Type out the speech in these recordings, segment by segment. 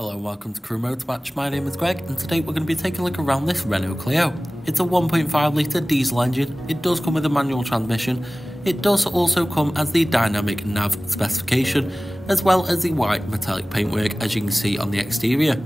Hello and welcome to Crewe Motormatch, my name is Greg and today we're going to be taking a look around this Renault Clio. It's a 1.5 litre diesel engine, it does come with a manual transmission, it does also come as the Dynamique nav specification as well as the white metallic paintwork as you can see on the exterior.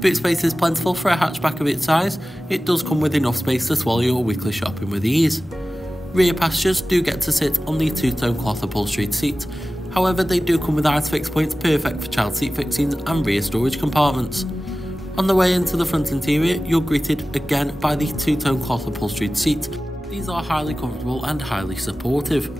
Boot space is plentiful for a hatchback of its size, it does come with enough space to swallow your weekly shopping with ease. Rear passengers do get to sit on the two-tone cloth upholstered seat However, they do come with ISOFIX points perfect for child seat fixings and rear storage compartments. On the way into the front interior, you're greeted again by the two-tone cloth upholstered seat. These are highly comfortable and highly supportive.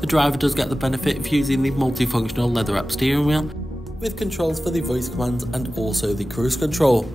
The driver does get the benefit of using the multifunctional leather wrap steering wheel, with controls for the voice commands and also the cruise control.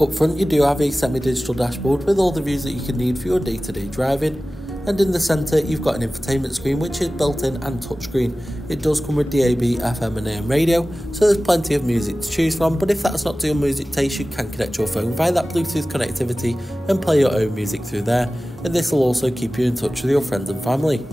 Up front you do have a semi-digital dashboard with all the views that you can need for your day-to-day -day driving, and in the centre you've got an infotainment screen which is built in and touchscreen. It does come with DAB, FM and AM radio so there's plenty of music to choose from but if that's not to your music taste you can connect your phone via that Bluetooth connectivity and play your own music through there and this will also keep you in touch with your friends and family.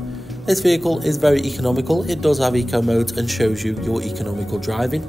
This vehicle is very economical, it does have eco modes and shows you your economical driving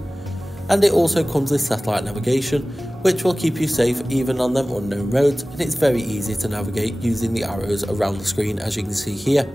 and it also comes with satellite navigation which will keep you safe even on them unknown roads and it's very easy to navigate using the arrows around the screen as you can see here.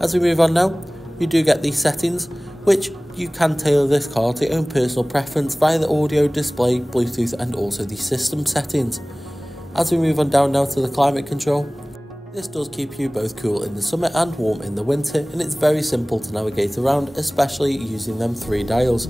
As we move on now, you do get these settings which you can tailor this car to your own personal preference via the audio, display, Bluetooth and also the system settings. As we move on down now to the climate control, this does keep you both cool in the summer and warm in the winter and it's very simple to navigate around especially using them three dials.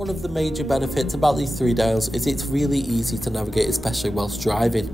One of the major benefits about these three dials is it's really easy to navigate especially whilst driving.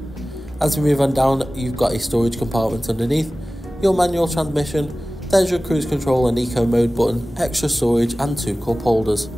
As we move on down you've got a storage compartment underneath, your manual transmission, there's your cruise control and eco mode button, extra storage and two cup holders.